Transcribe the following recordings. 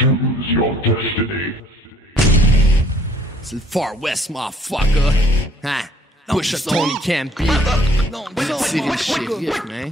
Choose your destiny. C'est le Far West, motherfucker. Hein? Push a Tony Campy. Tirer le shérif, man.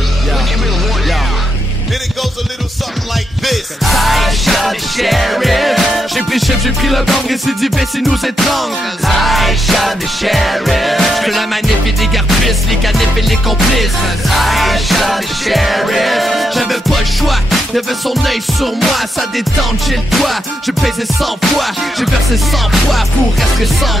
Yeah. Yeah. Then it goes a little something like this. I shot the sheriff. J'ai pris le chef, j'ai pris le gang, récidivé, c'est nous. I shot the sheriff. J'fais la manip et des garpistes, les canifs et les complices. I shot the sheriff. J'avais pas le choix, y'avait son œil sur moi, ça détente chez le toit. J'ai pesé 100 fois, j'ai versé 100 fois pour rester sans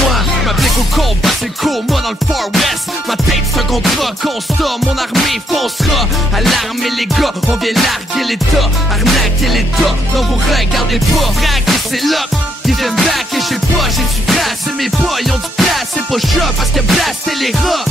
moi. M'applique au combat, c'est cool, moi dans le Far West. Ma tête c'est un contrat, constat, mon armée foncera. À l'armée les gars, on vient larguer l'état, arnaquer l'état. Non vous regardez pas, frac c'est là. Ils viennent back et je pas, j'ai du place, et mes boys ils ont du place, c'est pas chaud parce que blast les rats.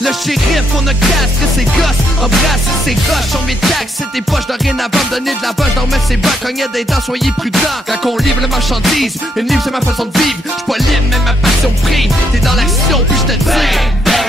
Le shérif, on a castré ses gosses, embrassé ses roches, on mes taxes, c'est tes poches, dorénavant donner de la poche, d'en mettre ses bas, cogner des dents, soyez prudents. Quand on livre la marchandise, une livre c'est ma façon de vivre, j'suis pas libre, mais ma passion prie. T'es dans l'action, puis j'te tire,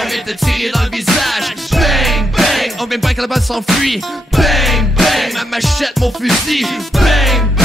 on vient te tirer dans le visage, bang, bang, on vient pas que la balle s'enfuit, bang, bang, ma machette, mon fusil, bang,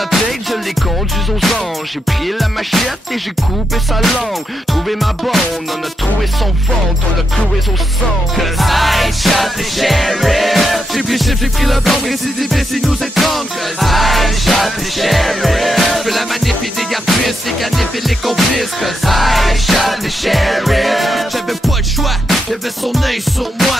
sa tête, je l'ai conduit aux anges. J'ai pris la machette et j'ai coupé sa langue. Trouvé ma bonne, on a trouvé son ventre, on l'a cloué au sang. Cause I shot the sheriff J'ai pris chef, j'ai pris le blanc, récidivé, c'est nous étrangle Cause I shot the sheriff J'fais la manip et des garpistes, les canifs et les complices. Cause I shot the sheriff J'avais pas le choix, y'avait son œil sur moi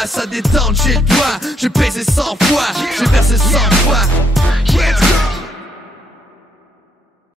Ça détente chez toi, j'ai pesé 100 fois J'ai versé 100 fois